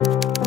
You're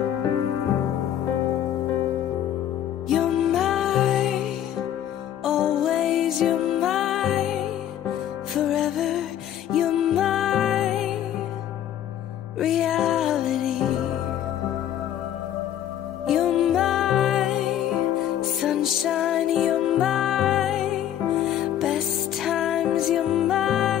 times, you're my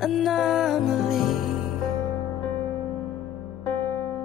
anomaly.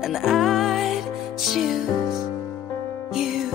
And I'd choose you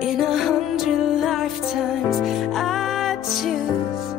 in a hundred lifetimes. I'd choose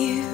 you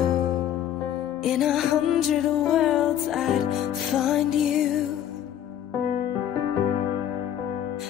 in a hundred worlds. I'd find you,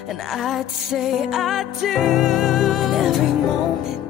and I'd say I do in every moment,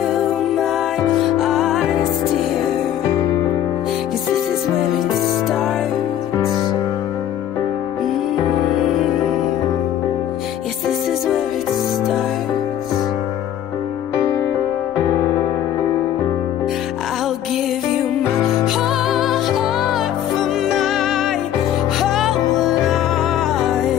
Yes, this is where it starts. I'll give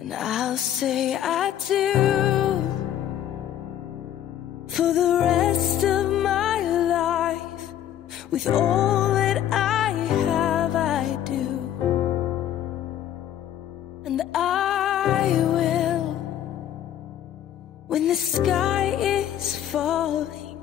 And I'll say I do for the rest of my life. With all that I have, I do. And I will when the sky is falling.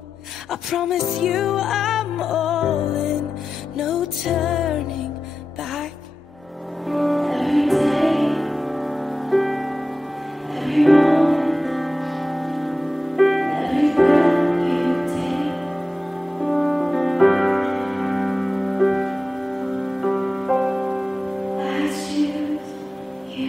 I promise you I'm all in, no turning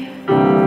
Amen.